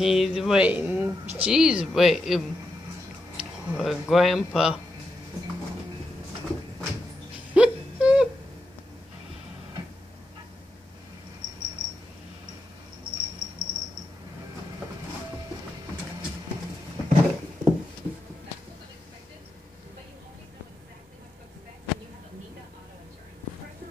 He's waiting. She's waiting for um, uh, Grandpa.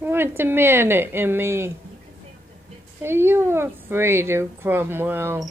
What's the matter, Emmy? Are you afraid of Cromwell?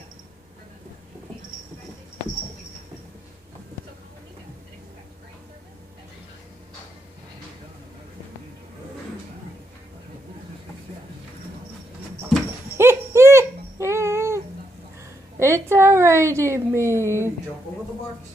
it's alright, Emmy. Jump over the box.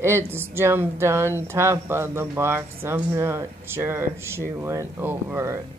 It's jumped on top of the box. I'm not sure she went over it.